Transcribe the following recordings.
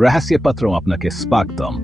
রহস্যপত্র আপনাকে স্বাগতম।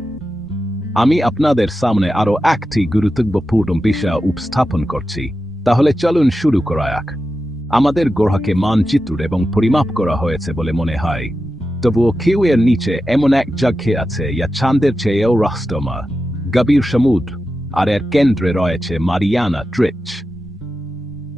আমি আপনাদের সামনে আরও একটি গুরুত্বপূর্ণ বিষয় উপস্থাপন করছি। তাহলে চলুন শুরু করা এক আমাদের গ্রহকে মানচিত্র এবং পরিমাপ করা হয়েছে বলে মনে হয়। তবুও কেউ এর নিচে এমন এক জায়গা আছে ইয়া চাঁদের চেয়েও রাষ্ট্রমা গভীর সমুদ্র, আর এর কেন্দ্রে রয়েছে মারিয়ানা ট্রিচ।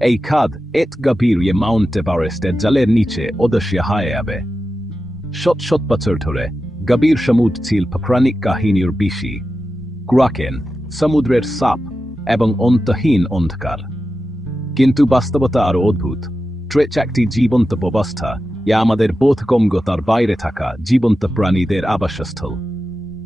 এই খাদ এত গভীর ইয়ে মাউন্ট এভারেস্টের জলের নিচে অদস্য হায় যাবে। শত শত বছর ধরে গভীর সমুদ্র ছিল প্রাণিক কাহিনীর বেশি ক্রাকেন সমুদ্রের সাপ এবং অন্তহীন অন্ধকার কিন্তু বাস্তবতা আরও অদ্ভুত ট্রেচ একটি জীবন্ত ব্যবস্থা ইয়া আমাদের বোধগম্যতার বাইরে থাকা জীবন্ত প্রাণীদের আবাসস্থল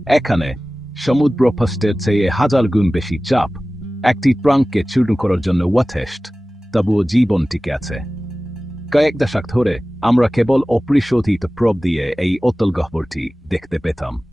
এখানে সমুদ্রপৃষ্ঠের চেয়ে হাজার গুণ বেশি চাপ একটি প্রাণকে চূর্ণ করার জন্য যথেষ্ট তবুও জীবন টিকে আছে কয়েক দশক ধরে আমরা কেবল অপরিশোধিত প্রব দিয়ে এই অতল গহ্বরটি দেখতে পেতাম।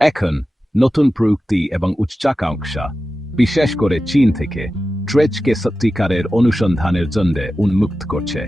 এখন নতুন প্রযুক্তি এবং উচ্চাকাঙ্ক্ষা, বিশেষ করে চীন থেকে, ট্রেচকে সত্যিকারের অনুসন্ধানের জন্য উন্মুক্ত করছে।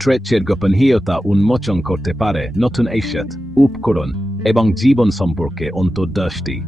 ট্রেচের গোপনীয়তা উন্মোচন করতে পারে নতুন ঔষধ, উপকরণ এবং জীবন সম্পর্কে অন্তর্দৃষ্টি।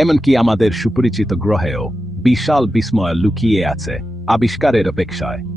এমনকি আমাদের সুপরিচিত গ্রহেও বিশাল বিস্ময় লুকিয়ে আছে আবিষ্কারের অপেক্ষায়।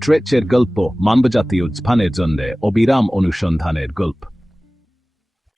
ট্রেচের গল্প মানবজাতি উৎস্থানের জন্য অবিরাম অনুসন্ধানের গল্প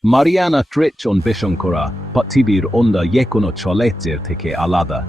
মারিয়ানা ট্রেচ অন্বেষণ করা পৃথিবীর অন্য যে কোনো চলেচের থেকে আলাদা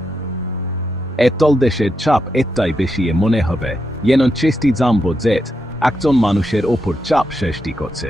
এতল দেশের চাপ এটাই বেশি মনে হবে যেন চেষ্টি জানব জেট একজন মানুষের ওপর চাপ সৃষ্টি করছে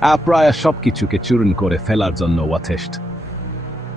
আ প্রায় সবকিছুকে চূর্ণ করে ফেলার জন্য যথেষ্ট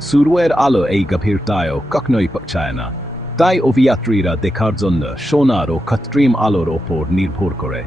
সূর্যের আলো এই গভীরতায়ও কখনোই পৌঁছায় না তাই অভিযাত্রীরা দেখার জন্য সোনার ও কৃত্রিম আলোর ওপর নির্ভর করে।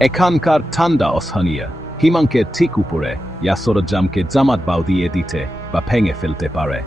এখানকার ঠান্ডা অসহনীয়। হিমাঙ্কের ঠিক উপরে ইয়া সরঞ্জামকে জামাত বাউ দিয়ে দিতে বা ভেঙে ফেলতে পারে।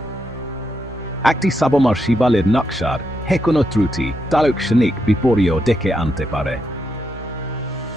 একটি সাবমার শিবালের নকশার হে কোনো ত্রুটি তারক্ষণিক বিপরীয় ডেকে আনতে পারে।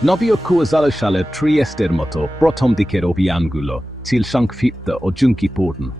নবীয় কুয়াজাল সালের ট্রিয়েস্টের মতো প্রথম দিকের অভিযানগুলো ছিল সংক্ষিপ্ত ও ঝুঁকিপূর্ণ।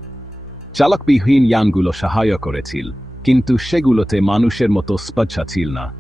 চালকবিহীন যানগুলো সাহায্য করেছিল। কিন্তু সেগুলোতে মানুষের মতো স্পর্শা ছিল না।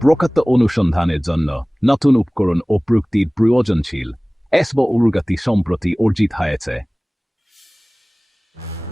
প্রকৃত অনুসন্ধানের জন্য নতুন উপকরণ ও প্রযুক্তির প্রয়োজন ছিল। এসব উরুগতি সম্প্রতি অর্জিত হয়েছে।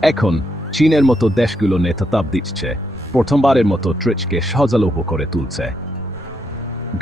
এখন চীনের মতো দেশগুলো নেতাতাপ দিচ্ছে। প্রথমবারের মতো ট্রিচকে সজালোহ করে তুলছে।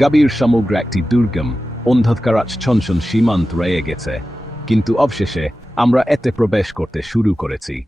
গভীর সমুদ্র একটি দুর্গম অন্ধকারাচ্ছন্ন সীমান্ত রয়ে গেছে। কিন্তু অবশেষে আমরা এতে প্রবেশ করতে শুরু করেছি।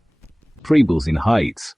ট্রিবলস ইন হাইটস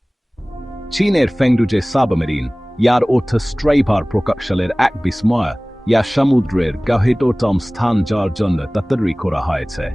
চীনের ফেংডুজে সাবমেরিন ইয়ার অর্থ স্ট্রাইভার প্রকৌশলের এক বিস্ময় ইয়া সমুদ্রের গহিততম স্থান যাওয়ার জন্য তৈরি করা হয়েছে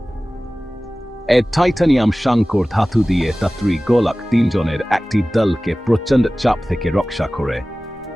এর টাইটানিয়াম শাঙ্কর ধাতু দিয়ে তাত্রি গোলক তিনজনের একটি দলকে প্রচণ্ড চাপ থেকে রক্ষা করে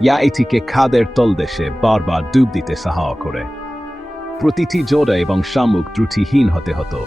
ইয়া এটিকে খাদের তলদেশে বারবার ডুব দিতে সাহায্য করে প্রতিটি জোড়া এবং শামুক ত্রুটিহীন হতে হতো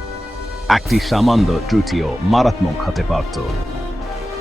একটি সামান্য ত্রুটিও মারাত্মক হতে পারত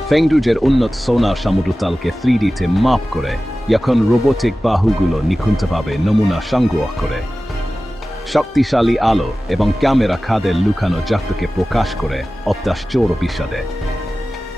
ফেংডুজের উন্নত সোনার সমুদ্রতালকে থ্রিডিতে মাপ করে এখন রোবোটিক বাহুগুলো নিখুঁতভাবে নমুনা সংগ্রহ করে শক্তিশালী আলো এবং ক্যামেরা খাদের লুকানো জাতকে প্রকাশ করে অত্যাশ্চর্য বিশদে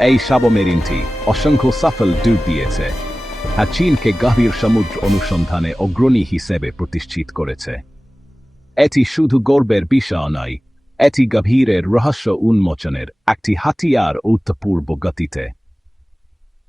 এই সাবমেরিনটি অসংখ্য সফল ডুব দিয়েছে আর চীনকে গভীর সমুদ্র অনুসন্ধানে অগ্রণী হিসেবে প্রতিষ্ঠিত করেছে এটি শুধু গর্বের বিষয় নয় এটি গভীরের রহস্য উন্মোচনের একটি হাতিয়ার উত্তপূর্ব গতিতে।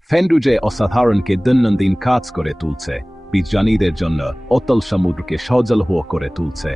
ফেন্ডুজে অসাধারণকে দৈনন্দিন কাজ করে তুলছে, বিজ্ঞানীদের জন্য অতল সমুদ্রকে সজল হওয়া করে তুলছে।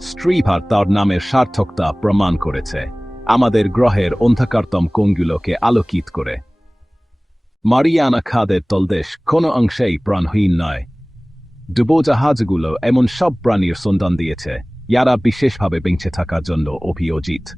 স্ত্রীভার তার নামের সার্থকতা প্রমাণ করেছে, আমাদের গ্রহের অন্ধকারতম কোণগুলোকে আলোকিত করে। মারিয়ানা খাদের তলদেশ কোনো অংশেই প্রাণহীন নয়। ডুবোজাহাজগুলো এমন সব প্রাণীর সন্ধান দিয়েছে যারা বিশেষভাবে বেঁচে থাকার জন্য অভিযোজিত।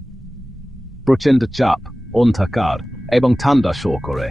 প্রচণ্ড চাপ, অন্ধকার এবং ঠান্ডা শো করে।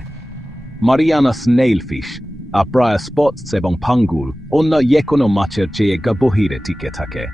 মারিয়ানা স্নেইল ফিশ আর প্রায় স্পটস এবং ফাঙ্গুল অন্য যে কোনো মাছের চেয়ে গভীরে টিকে থাকে।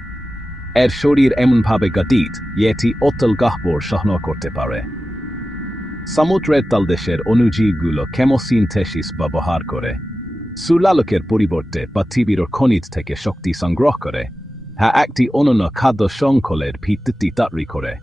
এর শরীর এমনভাবে গতিত এটি অতল গাহবর সহন করতে পারে। সমুদ্রের তলদেশের অনুজীবগুলো কেমোসিনথেসিস ব্যবহার করে। সুলালোকের পরিবর্তে পৃথিবীর খনিজ থেকে শক্তি সংগ্রহ করে। হ্যাঁ একটি অনন্য খাদ্য শৃঙ্খলের ভিত্তিটি তৈরি করে।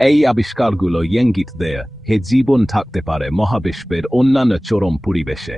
এই আবিষ্কারগুলো ইঙ্গিত দেয় হে জীবন থাকতে পারে মহাবিশ্বের অন্যান্য চরম পরিবেশে।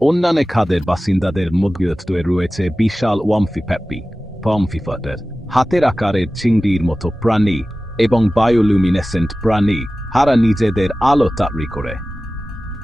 অন্যান্য খাদের বাসিন্দাদের মধ্যে রয়েছে বিশাল ওয়ামফি প্যাপি পমফিফাটের হাতের আকারের চিংড়ির মতো প্রাণী এবং বায়োলুমিনেসেন্ট প্রাণী, হারা নিজেদের আলো তাড়ি করে।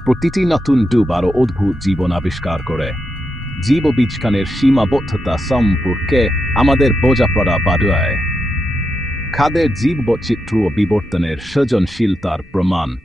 প্রতিটি নতুন ডুব আরও অদ্ভুত জীবন আবিষ্কার করে। জীববিজ্ঞানের সীমাবদ্ধতা সম্পর্কে আমাদের বোঝাপড়া বাড়ায় খাদের জীববৈচিত্র্য বিবর্তনের সৃজনশীলতার প্রমাণ।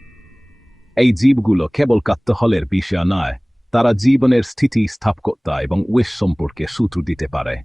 এই জীবগুলো কেবল কাত্তহলের বিষয় নয়, তারা জীবনের স্থিতি, স্থাপকতা এবং উইশ সম্পর্কে সূত্র দিতে পারে।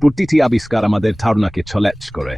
প্রতিটি আবিষ্কার আমাদের ধারণাকে ছলেচ করে।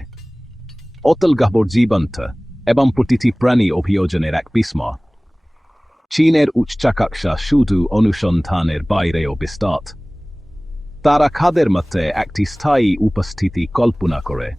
অতল জীবন্ত এবং প্রতিটি প্রাণী অভিযোজনের এক বিস্ময়। চীনের উচ্চাকাঙ্ক্ষা শুধু অনুসন্ধানের বাইরেও বিস্তৃত তারা খাদের মধ্যে একটি স্থায়ী উপস্থিতি কল্পনা করে।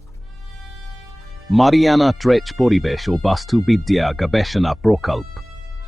মারিয়ানা ট্রেচ পরিবেশ ও বাস্তুবিদ্যা গবেষণা প্রকল্প,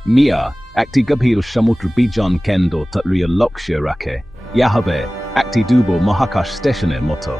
মিয়া একটি গভীর সমুদ্র বিজন কেন্দ্র তৎরিয় লক্ষ্য রাখে। ইয়া হবে একটি ডুব মহাকাশ স্টেশনের মতো।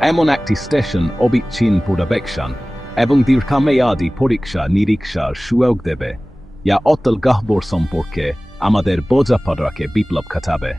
এমন একটি স্টেশন অবিচ্ছিন্ন পূর্বাবেক্ষণ এবং দীর্ঘমেয়াদী পরীক্ষা নিরীক্ষার সুযোগ দেবে। ইয়া অতল গহ্বর সম্পর্কে আমাদের বোঝাপড়াকে বিপ্লব ঘটাবে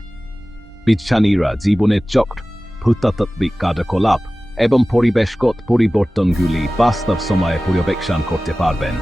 বিজ্ঞানীরা জীবনের চক্র, ভূতাত্ত্বিক কার্যকলাপ এবং পরিবেশগত পরিবর্তনগুলি বাস্তব সময়ে পর্যবেক্ষণ করতে পারবেন।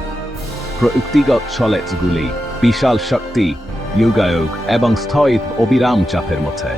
প্রযুক্তিগত চলেটগুলি বিশাল শক্তি, যোগায়োগ এবং স্থয়িত অবিরাম চাপের মধ্যে।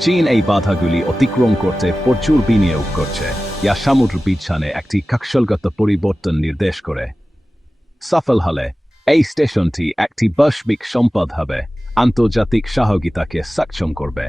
চীন এই বাধাগুলি অতিক্রম করতে প্রচুর বিনিয়োগ করছে ইয়া সমুদ্র বিজ্ঞানে একটি কৌশলগত পরিবর্তন নির্দেশ করে। সফল হলে এই স্টেশনটি একটি বৈশ্বিক সম্পদ হবে। আন্তর্জাতিক সহযোগিতাকে সক্ষম করবে।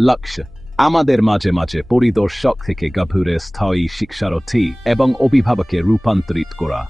লক্ষ্য, আমাদের মাঝে মাঝে পরিদর্শক থেকে গভীরে স্থায়ী শিক্ষারথী এবং অভিভাবকে রূপান্তরিত করা।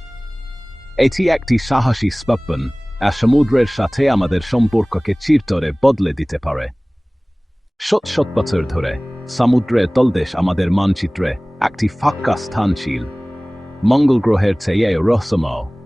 এটি একটি সাহসী স্বপ্ন আর সমুদ্রের সাথে আমাদের সম্পর্ককে চিরতরে বদলে দিতে পারে। শত শত বছর ধরে, সমুদ্রের তলদেশ আমাদের মানচিত্রে একটি ফাঁকা স্থান ছিল মঙ্গল গ্রহের চেয়ে রহস্যময়।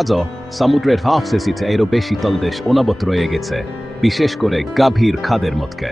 আজও সমুদ্রের ভাবশেষিতে এরও বেশি তলদেশ অনাবত রয়ে গেছে, বিশেষ করে গাভীর খাদের মতকে।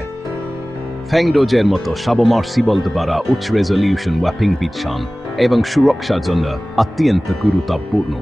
ফ্যাংডোজের মতো সাবমার সিবল দ্বারা উচ্চ রেজলিউশন ওয়াপিং বিচ্ছান এবং সুরক্ষার জন্য অত্যন্ত গুরুত্বপূর্ণ।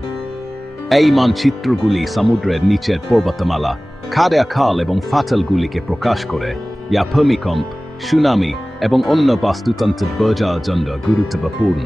এই মানচিত্রগুলি সমুদ্রের নিচের পর্বতমালা, খাদা খাল এবং ফাটলগুলিকে প্রকাশ করে, ইয়া ভূমিকম্প, সুনামি এবং অন্য বাস্তুতন্ত্রের বোঝার জন্য গুরুত্বপূর্ণ।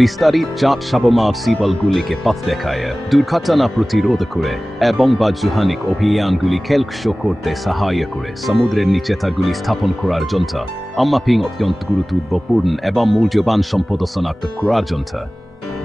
বিস্তারিত চাপ সাবমার সিবলগুলিকে পথ দেখায়, দুর্ঘটনা প্রতিরোধ করে এবং বাহ্যহানিক অভিযানগুলি খেলক্ষ করতে সাহায্য করে। সমুদ্রের নিচে তাগুলি স্থাপন করার যন্ত্র আম্মাপিং অত্যন্ত গুরুত্বপূর্ণ এবং মূল্যবান সম্পদ শনাক্ত করার যন্ত্র।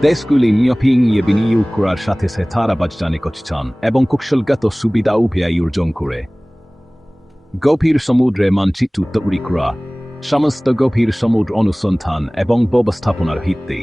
দেশগুলি নিয়পিং নিয়ে বিনিয়োগ করার সাথে সাথে তারা বৈজ্ঞানিক অবস্থান এবং কৌশলগত সুবিধা উভয় অর্জন করে। গভীর সমুদ্রে মানচিত্র তৈরি করা সমস্ত গভীর সমুদ্র অনুসন্ধান এবং ব্যবস্থাপনার ভিত্তি।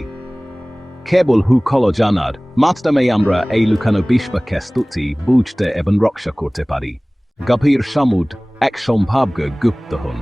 কেবল হুকল জানার মাধ্যমে আমরা এই লুকানো বিশ্বকে স্তুতি বুঝতে এবং রক্ষা করতে পারি গভীর সমুদ্র এক সম্ভাব্য গুপ্তহন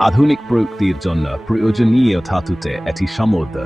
আধুনিক প্রযুক্তির জন্য প্রয়োজনীয় ধাতুতে এটি সমুদ্র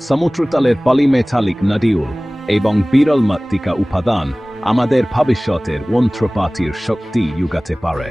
সমুদ্রতলের পলিমেটালিক নদীউল এবং বিরল মৃত্তিকা উপাদান আমাদের ভবিষ্যতের যন্ত্রপাতির শক্তি যুগাতে পারে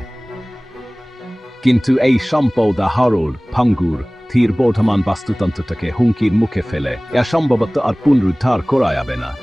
কিন্তু এই সম্পদ হারল ভাঙ্গুর ধীর বর্ধমান বাস্তুতন্ত্রটাকে হুমকির মুখে ফেলে। এ সম্ভবত আর পুনরুদ্ধার করা যাবে না।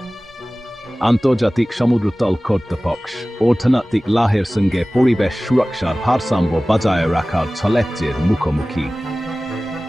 আন্তর্জাতিক সমুদ্রতল কর্তৃপক্ষ, অর্থনৈতিক লাহের সঙ্গে পরিবেশ সুরক্ষার ভারসাম্য বজায় রাখার চ্যালেঞ্জের মুখোমুখি।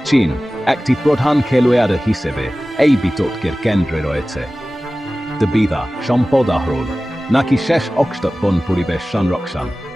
চীন, একটি প্রধান খেলোয়াড় হিসেবে এই বিতর্কের কেন্দ্রে রয়েছে। দবিদা সম্পদ আহরণ, নাকি শেষ অক্ষবন পরিবেশ সংরক্ষণ?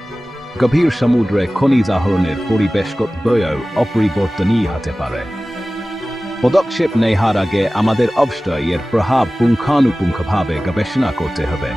গভীর সমুদ্রে খনিজ আহরণের পরিবেশগত বয়ও অপরিবর্তনীয় হতে পারে। পদক্ষেপ নেহার আগে আমাদের অবশ্যই এর প্রভাব পুঙ্খানুপুঙ্খভাবে গবেষণা করতে হবে।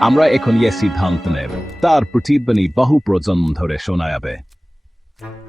আমরা এখন ইয়ে সিদ্ধান্ত নেব। তার প্রতিধ্বনি বহু প্রজন্ম ধরে শোনা যাবে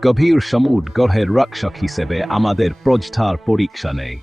গভীর সমুদ্র গ্রহের রক্ষক হিসেবে আমাদের প্রজধার পরীক্ষা নেই।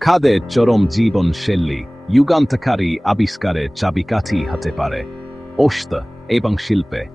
খাদের চরম জীবন শৈলী যুগান্তকারী আবিষ্কারের চাবিকাঠি হতে পারে। অস্ত এবং শিল্পে।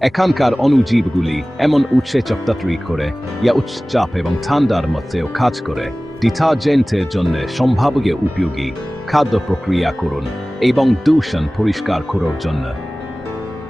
এখানকার অনুজীবগুলি এমন উৎসেচক তৈরি করে, ইয়া উচ্চ চাপ এবং ঠান্ডার মধ্যেও কাজ করে। ডিটারজেন্টের জন্য সম্ভাব্য উপযোগী খাদ্য প্রক্রিয়া করুন এবং দূষণ পরিষ্কার করার জন্য।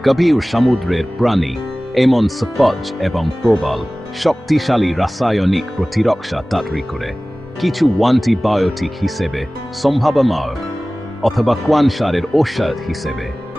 গভীর সমুদ্রের প্রাণী, এমন সপজ এবং প্রবল, শক্তিশালী রাসায়নিক প্রতিরক্ষা তৈরি করে। কিছু অ্যান্টিবায়োটিক হিসেবে সম্ভাবনায় অথবা কোয়ানসারের ঔষধ হিসেবে।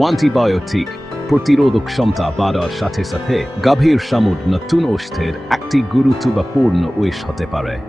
অ্যান্টিবায়োটিক প্রতিরোধক ক্ষমতা বাড়ার সাথে সাথে গভীর সমুদ্র নতুন অস্ত্রের একটি গুরুত্বপূর্ণ উইশ হতে পারে।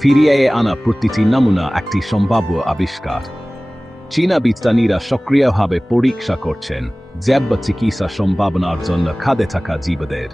ফিরিয়ে আনা প্রতিটি নমুনা একটি সম্ভাব্য আবিষ্কার। চীনা বিজ্ঞানীরা সক্রিয়ভাবে পরীক্ষা করছেন জ্যাব চিকিৎসা সম্ভাবনার জন্য খাদে থাকা জীবদের।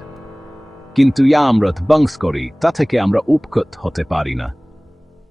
কিন্তু ইয়া আমরা বংশ করি, তা থেকে আমরা উপকৃত হতে পারি না।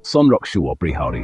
সংরক্ষু অপরিহারী।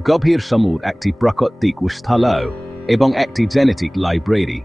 গভীর সমুদ্র একটি প্রাকৃতিক উষ্ঠালয় এবং একটি জেনেটিক লাইব্রেরি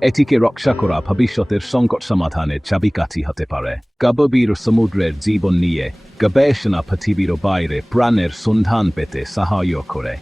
এটিকে রক্ষা করা ভবিষ্যতের সংকট সমাধানের চাবিকাঠি হতে পারে। গভীর সমুদ্রের জীবন নিয়ে গবেষণা পৃথিবীর বাইরে প্রাণের সন্ধান পেতে সাহায্য করে।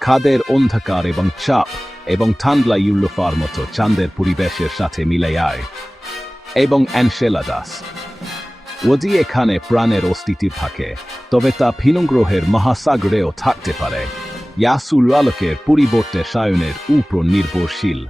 খাদের অন্ধকার এবং চাপ এবং ঠান্ডলা ইউলোফার মতো চাঁদের পরিবেশের সাথে মিলে আয়। এবং অ্যানশেলাদাস যদি এখানে প্রাণের অস্তিত্ব থাকে, তবে তা ভিনগ্রহের মহাসাগরেও থাকতে পারে। ইয়াসুল আলোকের পরিবর্তে সায়নের উপর নির্ভরশীল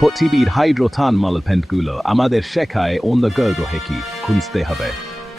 পৃথিবীর হাইড্রোথান মালভেন্টগুলো আমাদের শেখায় অন্য গ্রহে কি খুঁজতে হবে।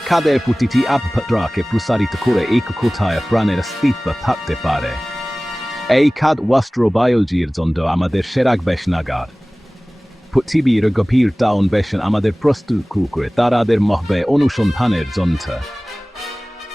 খাদের প্রতিটি আবহাওয়াকে প্রসারিত করে এক কোথায় প্রাণের অস্তিত্ব থাকতে পারে। এই খাদ ওয়াস্ট্র বায়োলজির জন্য আমাদের সেরাক বেশনাগার পৃথিবীর গভীর টাউন বেশন আমাদের প্রস্তুত করে তারাদের মহবে অনুসন্ধানের জন্য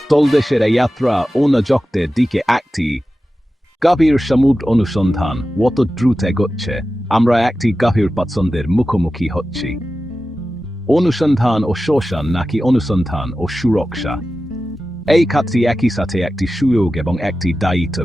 তলদেশের যাত্রা অন্য জগতের দিকে একটি গভীর সমুদ্র অনুসন্ধান। অত দ্রুত এগোচ্ছে, আমরা একটি গভীর পছন্দের মুখোমুখি হচ্ছি। অনুসন্ধান ও শোষণ নাকি অনুসন্ধান ও সুরক্ষা? এই খাতটি একই সাথে একটি সুযোগ এবং একটি দায়িত্ব।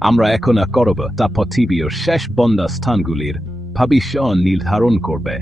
আমরা এখন করব তা পৃথিবীর শেষ বন্দা স্থানগুলির ভবিষ্যৎ নির্ধারণ করবে।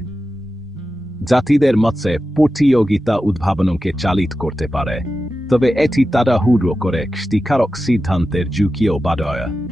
জাতিদের মধ্যে প্রতিযোগিতা উদ্ভাবনকে চালিত করতে পারে। তবে এটি তাড়াহুড়ো করে ক্ষতিকারক সিদ্ধান্তের ঝুঁকিও বাড়ায়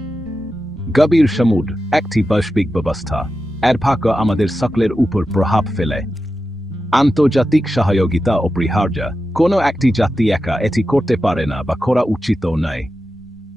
গভীর সমুদ্র, একটি বৈশ্বিক ব্যবস্থা। এর ভাগ আমাদের সকলের উপর প্রভাব ফেলে। আন্তর্জাতিক সহযোগিতা অপরিহার্য কোনো একটি জাতি একা এটি করতে পারে না বা করা উচিতও নয়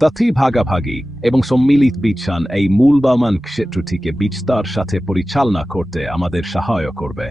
তথি ভাগাভাগি এবং সম্মিলিত বিচ্ছান এই মূলবামান ক্ষেত্রটিকে বিস্তার সাথে পরিচালনা করতে আমাদের সহায় করবে।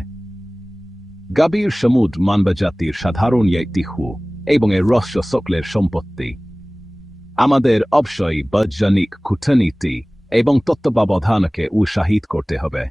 গভীর সমুদ্র মানবজাতির সাধারণ হু এবং এর রহস্য সকলের সম্পত্তি। আমাদের অবশ্যই বৈজ্ঞানিক কূটনীতি এবং তত্ত্বাবধানকে উৎসাহিত করতে হবে।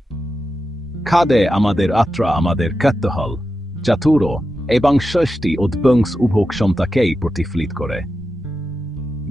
খাদে আমাদের আত্রা আমাদের কাত্তহল, চাতুর এবং ষষ্ঠী উদ্বংশ উভোগ ক্ষমতাকেই প্রতিফলিত করে।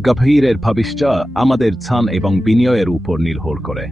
গভীরের ভবিষ্য আমাদের স্থান এবং বিনিয়োগের উপর নির্ভর করে।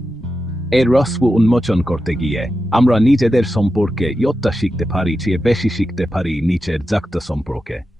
এর রস্ব উন্মোচন করতে গিয়ে আমরা নিজেদের সম্পর্কে ইয়ত্তা শিখতে পারি চেয়ে বেশি শিখতে পারি নিচের জাক্ত সম্পর্কে।